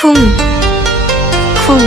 쿵, 쿵.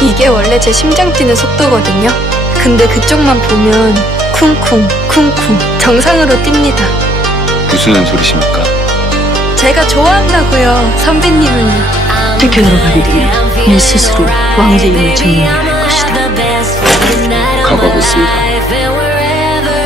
이게 원래 제 심장 뛰는 속도거든요. 근데 그쪽만 보면 쿵쿵, 쿵쿵. 정상으로 뜁니다. 무슨 소리십니까? 제가 좋아한다고요, 선배님을요. 태평으로 가게 되면 내 스스로 왕제임을 증명해야 할 것이다. 각오하고 있습니다.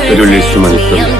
되돌릴 수만 있다면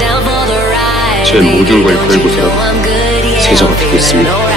제 모든 걸 걸고서라도 세자가 되겠습니다.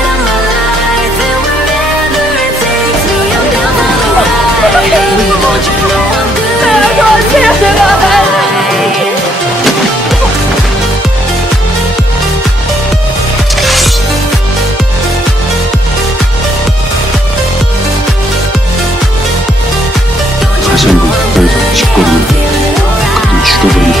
다시 한번 연속 짓거리면 그들 죽여버립니다.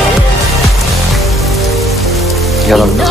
미안합니다.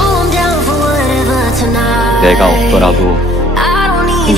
내가 없더라도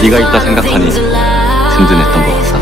네가 있다 생각하니 든든했던 것 같아.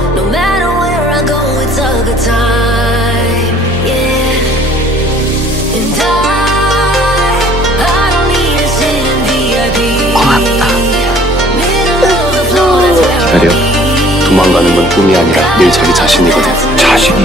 꿈이 아니라 늘 자기 자신이거든. 자신이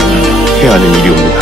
해야 하는 일이 옵니다.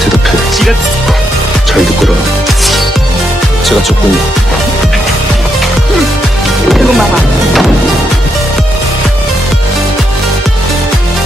대답해. 잘 듣거라. 제가 조금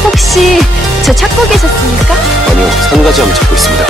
혹시 저 찾고 계셨습니까? 아니요 산가지함을 찾고 있습니다.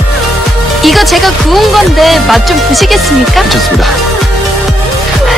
이거 제가 구운 건데 맛 좀 보시겠습니까? 괜찮습니다.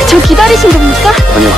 저 기다리신 겁니까? 아니요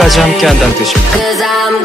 끝까지 함께 한다는 뜻입니다. For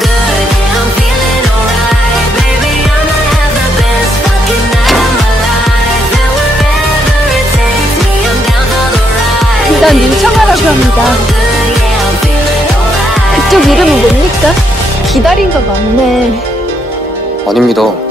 the ride. 난 윤청아라고 합니다. 그쪽 이름은 뭡니까? 기다린 거 맞네. 아닙니다.